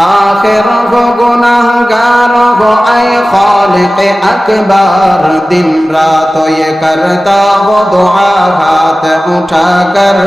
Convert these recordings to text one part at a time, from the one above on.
आखिर को गुनाहगार को आए खालिक अकबर, दिन रात ये करता वो दुआ हाथ उठा कर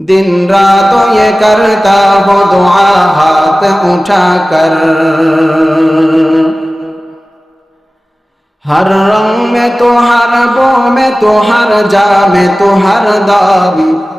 दिन रात ये करता वो दुआ हाथ उठा कर हर रंग में तो हर बो में तो हर जा में तो हर दाम।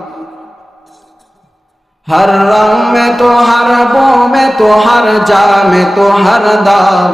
हर रंग में तो हर बो में तो हर जा में तो हर दाम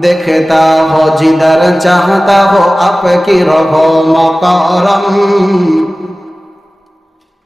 देखता हो जिधर चाहता हो आपकी रहो मकरम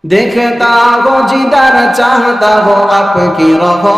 देखता हो जिधर चाहता हो आपकी रहो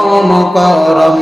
करम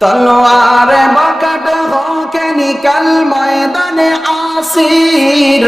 तलवार बकट हो के निकल मैदान आसिर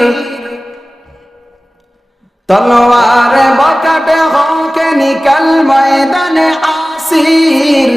তলোয়ার বকাটে হকে নিকল ময়দানে আসির।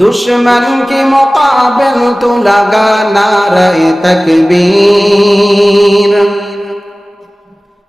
দুশ্মন কি মোকাবিল তু লাগা নারায় তকবীর।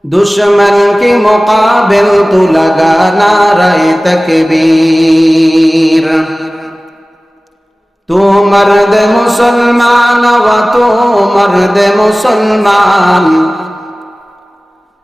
দুশ্মন কি মোকাবিল তু লাগা নারায় তকবীর। تو مرد مسلمان و تو مرد مسلمان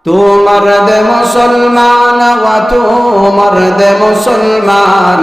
তোমার দে মুসলমান তোমার দে মুসলমান।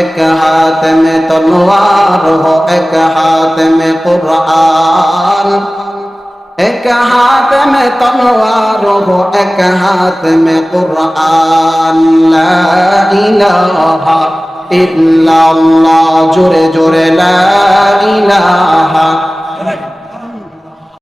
এক হাত মে তলোয়ার এক হাত মে কুরআন। এক হাত মে তলোয়ার এক হাত মে কুরআন। লা ইলাহা ইল্লাল্লাহ, জোরে জোরে লা ইলাহা